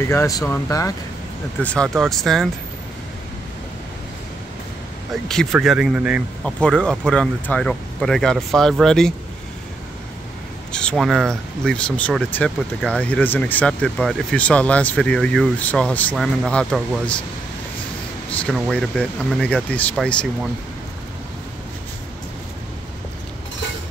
Hey guys, so I'm back at this hot dog stand. I keep forgetting the name. I'll put it I'll put it on the title. But I got a five ready. Just want to leave some sort of tip with the guy. He doesn't accept it, but if you saw last video, you saw how slamming the hot dog was. Just gonna wait a bit. I'm gonna get the spicy one.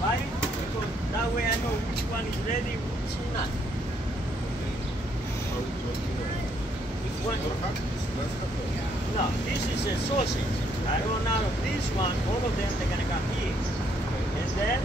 Why? Because that way I know which one is ready, which is No, this is a sausage. I run out of this one, all of them they're gonna come here. And then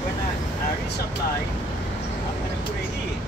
when I, I resupply, I'm gonna put it here.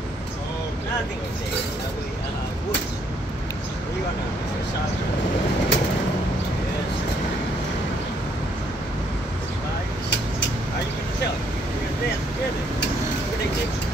Nothing is there. That way uh wood. We're gonna start. Yes. Spice. Are you gonna tell? We're gonna dance together. We're gonna get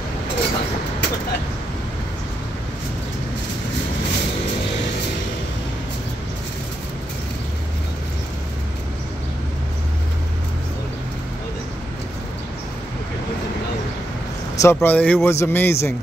What's up, brother? It was amazing.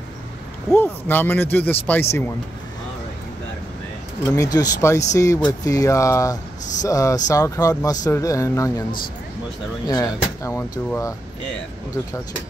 Woo! Now I'm gonna do the spicy one. Alright, you got it, man. Let me do spicy with the uh, s- uh, sauerkraut, mustard, and onions. Mustard on your Yeah. I want to uh, Yeah. do ketchup.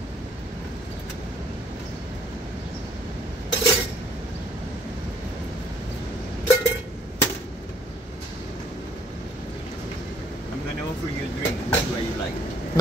I'm gonna offer you a drink. Which one you like?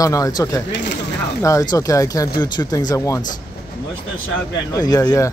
No, no, it's okay. Drink is on the house. No, it's okay. I can't do two things at once. Mustard, sour, and Yeah, yeah.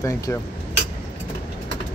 Thank you.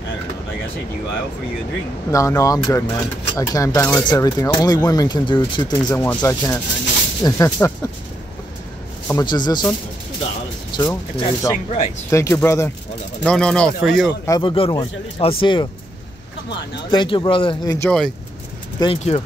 I don't know. Like I said, you. I offer you a drink. No, no, I'm good, man. I can't balance everything. Only women can do two things at once. I can't. How much is this one? Two dollars. Two? It's you the go. same price. Thank you, brother. Hold on, hold No, no, no, for you. on, hold on. Have a good one. I'll see you. Come on now. Thank you, brother. Enjoy. Thank you.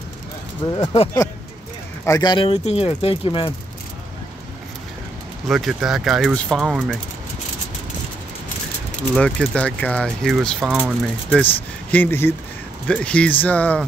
I got everything here. Thank you, man. Look at that guy. He was following me. Look at that guy. He was following me. This he he he's uh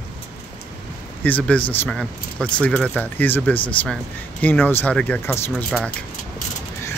he's a businessman. Let's leave it at that. He's a businessman. He knows how to get customers back.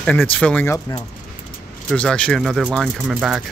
And it's filling up now. There's actually another line coming back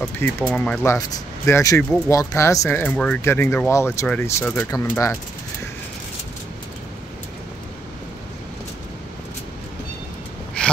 of people on my left. They actually w- walked past and, and were getting their wallets ready, so they're coming back.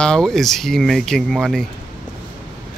How is he making money?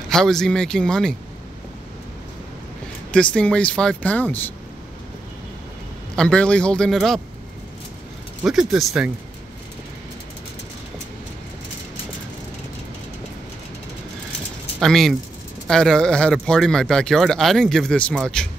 How is he making money? This thing weighs five pounds. I'm barely holding it up. Look at this thing. I mean, I had a, I had a party in my backyard. I didn't give this much.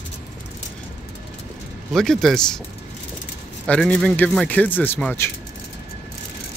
Look at this. I didn't even give my kids this much.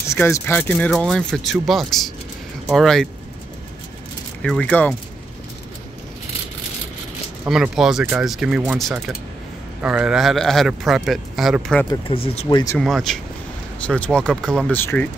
This guy's packing it all in for two bucks. All right, here we go. I'm gonna pause it, guys. Give me one second. All right, I had I had to prep it. I had to prep it because it's way too much. So let's walk up Columbus Street.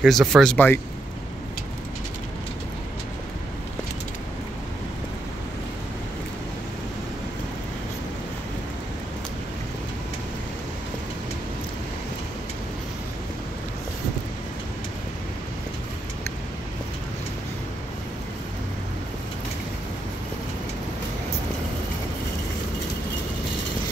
Here's the first bite.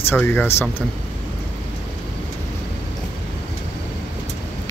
Gonna tell you guys something.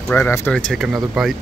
Right after I take another bite.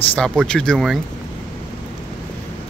Stop what you're doing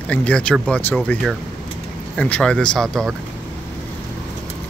and get your butts over here and try this hot dog.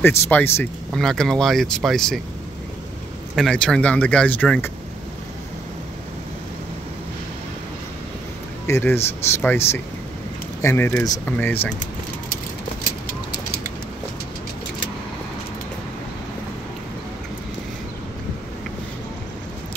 It's spicy. I'm not gonna lie, it's spicy. And I turned down the guy's drink. It is spicy and it is amazing.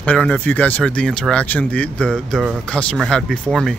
I don't know if you guys heard the interaction the the, the customer had before me.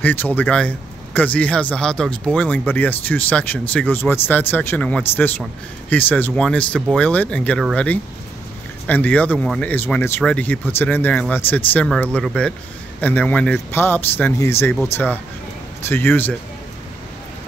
He told the guy because he has the hot dogs boiling, but he has two sections. So he goes, "What's that section and what's this one?" He says one is to boil it and get it ready, and the other one is when it's ready. He puts it in there and lets it simmer a little bit, and then when it pops, then he's able to to use it.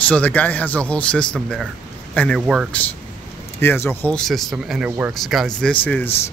So the guy has a whole system there, and it works. He has a whole system and it works, guys. This is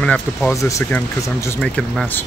I'm gonna have to pause this again because I'm just making a mess.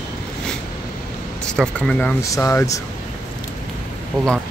Stuff coming down the sides. Hold on.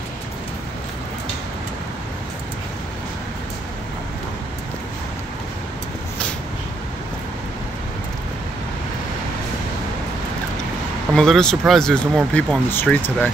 I'm a little surprised there's no more people on the street today.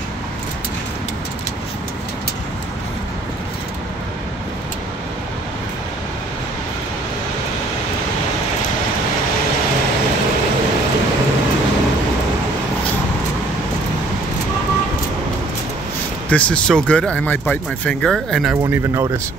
This is so good, I might bite my finger and I won't even notice.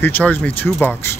He charged me two bucks.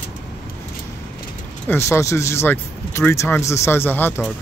And sausage is like three times the size of a hot dog.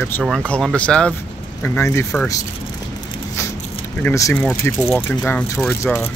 Yep, so we're on Columbus Ave and 91st. You're gonna see more people walking down towards uh,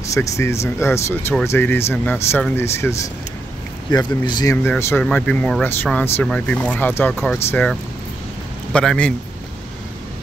60s and uh, towards 80s and uh, 70s because you have the museum there. So there might be more restaurants, there might be more hot dog carts there. But I mean,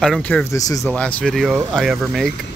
I don't care if this is the last video I ever make.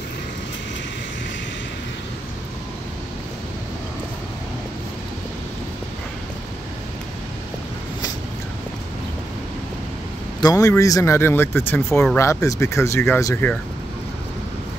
The only reason I didn't lick the tinfoil wrap is because you guys are here.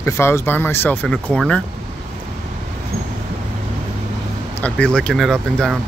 If I was by myself in a corner, I'd be licking it up and down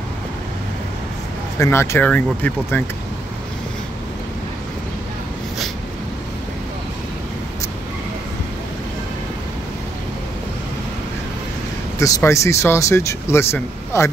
and not caring what people think. The spicy sausage, listen, I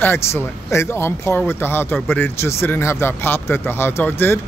excellent. It, on par with the hot dog, but it just didn't have that pop that the hot dog did.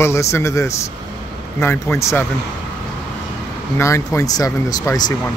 But listen to this 9.7. 9.7, the spicy one.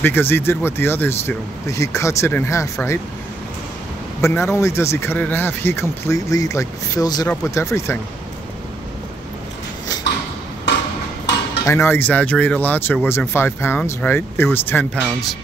Because he did what the others do. He cuts it in half, right? But not only does he cut it in half, he completely like fills it up with everything. I know I exaggerate a lot, so it wasn't five pounds, right? It was 10 pounds.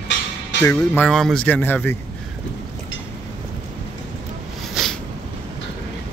Dude, my arm was getting heavy.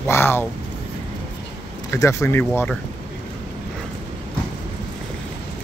Wow. I definitely need water.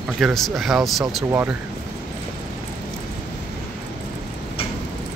I'll get a, a Hal seltzer water.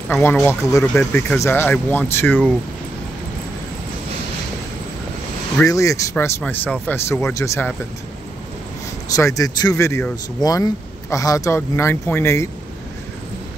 I want to walk a little bit because I, I want to really express myself as to what just happened. So I did two videos. One, a hot dog, 9.8.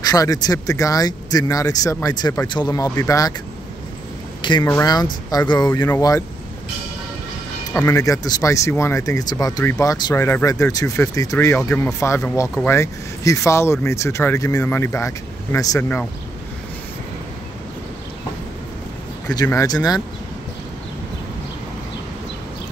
Tried to tip the guy, did not accept my tip. I told him I'll be back came around, I go, you know what? I'm gonna get the spicy one. I think it's about three bucks, right? I read there 253. I'll give him a five and walk away. He followed me to try to give me the money back, and I said no. Could you imagine that?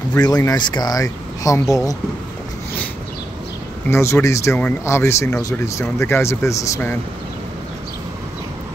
Really nice guy, humble, knows what he's doing. Obviously knows what he's doing. The guy's a businessman.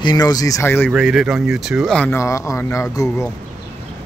He knows he's highly rated on YouTube, on uh, on uh, Google.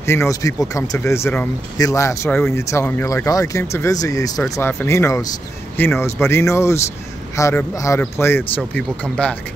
He knows people come to visit him. He laughs right when you tell him you're like, "Oh, I came to visit you." He starts laughing. He knows, he knows, but he knows how to how to play it so people come back.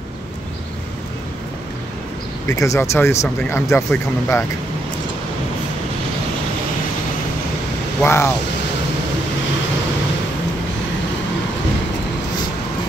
Because I'll tell you something, I'm definitely coming back. Wow.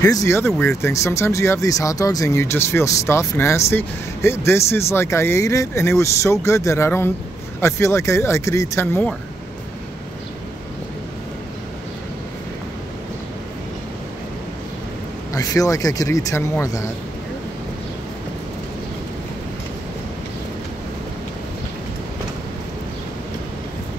Here's the other weird thing. Sometimes you have these hot dogs and you just feel stuffed, nasty. It, this is like I ate it and it was so good that I don't, I feel like I, I could eat 10 more. I feel like I could eat 10 more of that.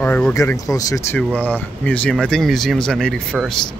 All right, we're getting closer to uh, museum. I think museum's on 81st.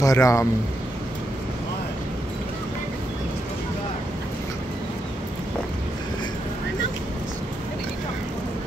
But um,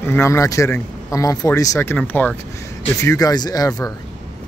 no, I'm not kidding. I'm on 42nd and Park. If you guys ever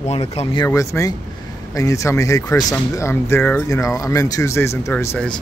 want to come here with me, and you tell me, hey Chris, I'm I'm there. You know, I'm in Tuesdays and Thursdays.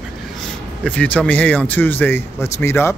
If you tell me, hey, on Tuesday, let's meet up.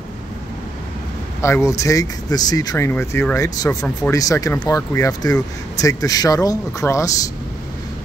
I will take the C train with you, right? So from 42nd and Park, we have to take the shuttle across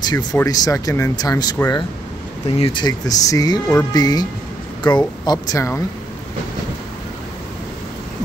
to 42nd and Times Square. Then you take the C or B, go uptown.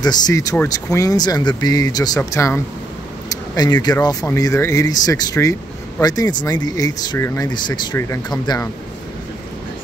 The C towards Queens and the B just uptown. And you get off on either 86th Street or I think it's 98th Street or 96th Street and come down.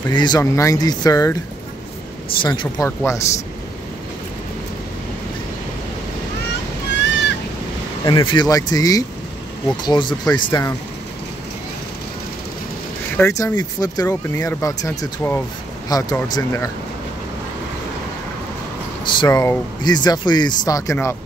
But he's on 93rd Central Park West. And if you'd like to eat, we'll close the place down. Every time he flipped it open, he had about 10 to 12 hot dogs in there. So he's definitely stocking up.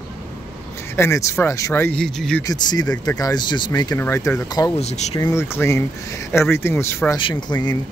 And it's fresh, right? He, you could see that the guy's just making it right there. The cart was extremely clean. Everything was fresh and clean.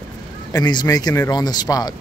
And he's making it on the spot.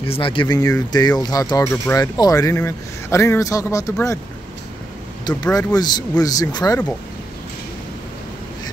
He's not giving you day old hot dog or bread. Oh, I didn't even I didn't even talk about the bread the bread was was incredible.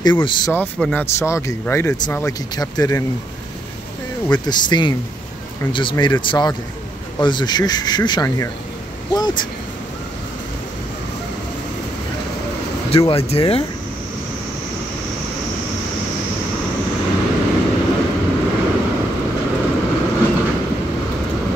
It was soft but not soggy, right? It's not like he kept it in with the steam and just made it soggy. Oh, there's a shoe, shoe shine here. What? Do I dare?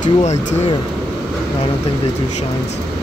Do I dare? No, I don't think they do shines.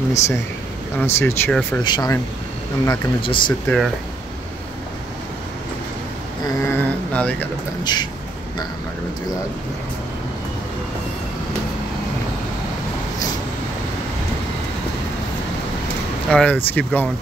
Let me see. I don't see a chair for a shine. I'm not gonna just sit there. And now they got a bench. Nah, I'm not gonna do that. All right, let's keep going.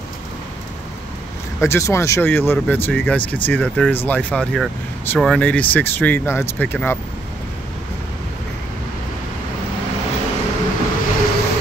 I just want to show you a little bit so you guys can see that there is life out here. So we're on 86th Street, now it's picking up.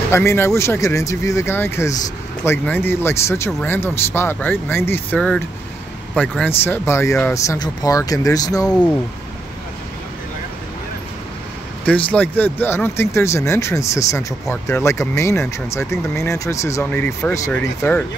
I mean, I wish I could interview the guy because like 90, like such a random spot, right? 93rd by Grand Set by uh, Central Park, and there's no. There's like the, the, I don't think there's an entrance to Central Park there, like a main entrance. I think the main entrance is on 81st or 83rd.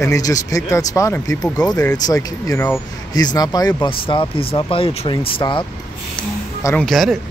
And he just picked that spot, and people go there. It's like you know, he's not by a bus stop, he's not by a train stop I don't get it.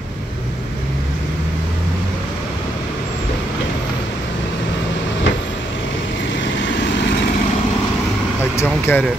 I don't get it.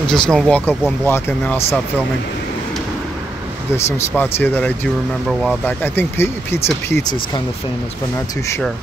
I'm just gonna walk up one block and then I'll stop filming there's some spots here that I do remember a while back. I think P- Pizza Pizza is kind of famous, but not too sure.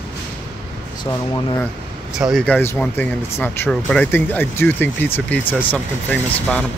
So I don't want to tell you guys one thing and it's not true. But I think I do think Pizza Pizza has something famous about them.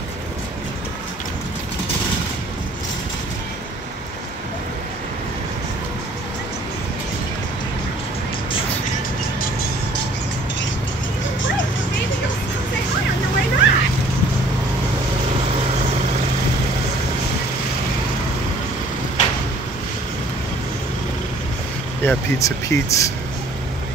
Yeah, Pizza pizza.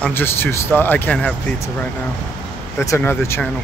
I'm just too stuck. I can't have pizza right now. That's another channel.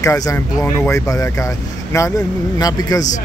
Guys, I am blown away by that guy. Not not because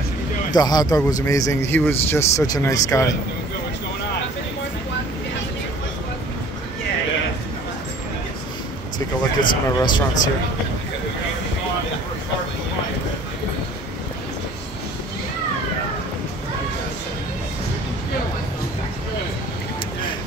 the hot dog was amazing. He was just such a nice guy. Take a look at some of the restaurants here.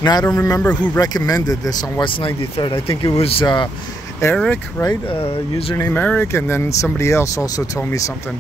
Now I don't remember who recommended this on West 93rd. I think it was uh, Eric, right? Uh, username Eric, and then somebody else also told me something.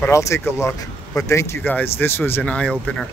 But I'll take a look. But thank you guys. This was an eye opener.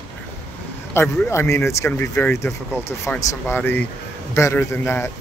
I, I mean, it's going to be very difficult to find somebody better than that,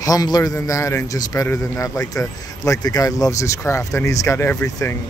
humbler than that, and just better than that. Like the like the guy loves his craft, and he's got everything.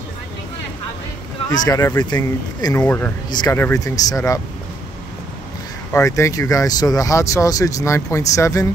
He's got everything in order. He's got everything set up. All right, thank you guys. So the hot sausage, 9.7,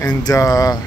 and uh,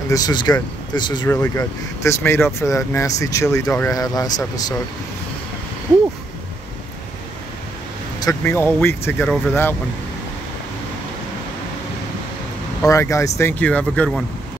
and this was good. This was really good. This made up for that nasty chili dog I had last episode. Whew. Took me all week to get over that one. All right, guys. Thank you. Have a good one.